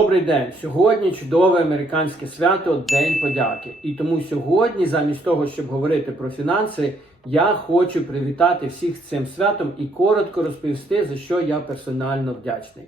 Добрий день! Сьогодні чудове американське свято День подяки. І тому сьогодні, замість того, щоб говорити про фінанси, я хочу привітати всіх з цим святом і коротко розповісти, за що я персонально вдячний.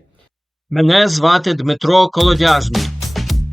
Мене звати Дмитро Колодяжний.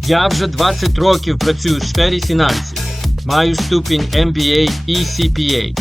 Я вже 20 років працюю у сфері фінансів. Маю ступінь MBA і CPA.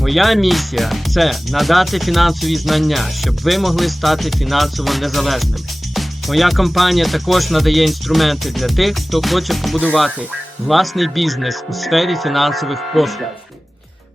Моя місія це надати фінансові знання, щоб ви могли стати фінансово незалежними. Моя компанія також надає інструменти для тих, хто хоче побудувати власний бізнес у сфері фінансових послуг.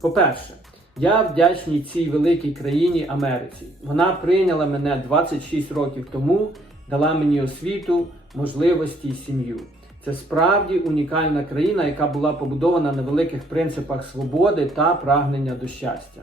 По-перше, я вдячний цій великій країні Америці. Вона прийняла мене 26 років тому, дала мені освіту, можливості і сім'ю. Це справді унікальна країна, яка була побудована на великих принципах свободи та прагнення до щастя.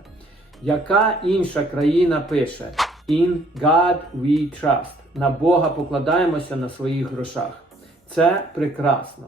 Яка інша країна пише In God we trust. На Бога покладаємося на своїх грошах. Це прекрасно.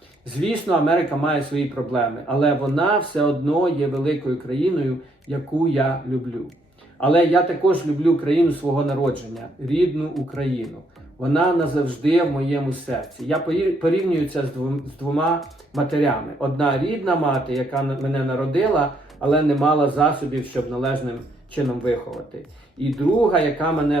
Звісно, Америка має свої проблеми, але вона все одно є великою країною, яку я люблю. Але я також люблю країну свого народження, рідну Україну. Вона назавжди в моєму серці. Я порі- порівнюю це з двома матерями: одна рідна мати, яка мене народила, але не мала засобів, щоб належним чином виховати. І друга, яка мене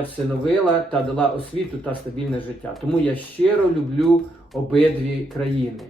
всиновила та дала освіту та стабільне життя. Тому я щиро люблю обидві країни.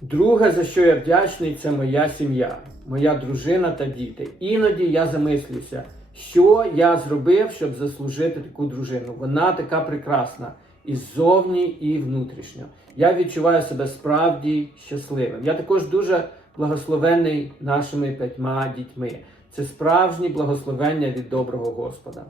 Друге, за що я вдячний, це моя сім'я, моя дружина та діти. Іноді я замислюся, що я зробив, щоб заслужити таку дружину. Вона така прекрасна і ззовні, і внутрішньо. Я відчуваю себе справді щасливим. Я також дуже благословений нашими п'ятьма дітьми. Це справжнє благословення від доброго Господа.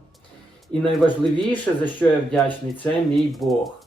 І найважливіше, за що я вдячний, це мій Бог.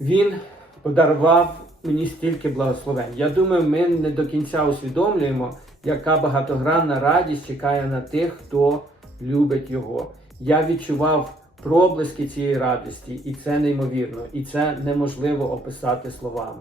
Він подарував мені стільки благословень. Я думаю, ми не до кінця усвідомлюємо, яка багатогранна радість чекає на тих, хто любить його. Я відчував проблиски цієї радості, і це неймовірно, і це неможливо описати словами.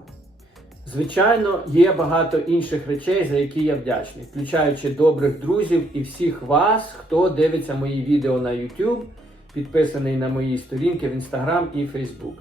Звичайно, є багато інших речей, за які я вдячний, включаючи добрих друзів і всіх вас, хто дивиться мої відео на YouTube, підписаний на мої сторінки в Instagram і Facebook.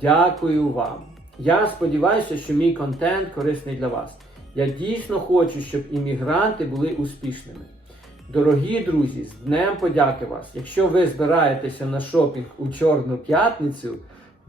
Дякую вам. Я сподіваюся, що мій контент корисний для вас. Я дійсно хочу, щоб іммігранти були успішними. Дорогі друзі, з Днем подяки вас! Якщо ви збираєтеся на шопінг у Чорну п'ятницю,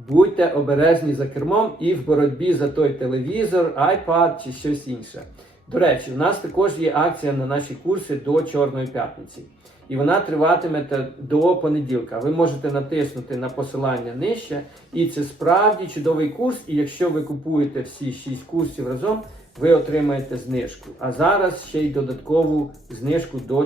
будьте обережні за кермом і в боротьбі за той телевізор, iPad чи щось інше. До речі, у нас також є акція на наші курси до Чорної п'ятниці. І вона триватиме до понеділка. Ви можете натиснути на посилання нижче. І це справді чудовий курс. І якщо ви купуєте всі 6 курсів разом, ви отримаєте знижку. А зараз ще й додаткову знижку до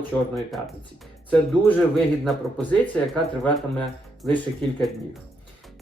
Чорної п'ятниці. Це дуже вигідна пропозиція, яка триватиме лише кілька днів.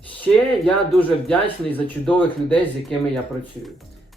Ще я дуже вдячний за чудових людей, з якими я працюю.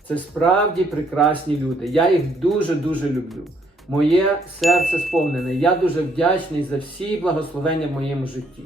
Це справді прекрасні люди. Я їх дуже-дуже люблю. Моє серце сповнене. Я дуже вдячний за всі благословення в моєму житті.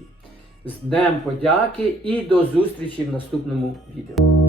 З Днем подяки і до зустрічі в наступному відео.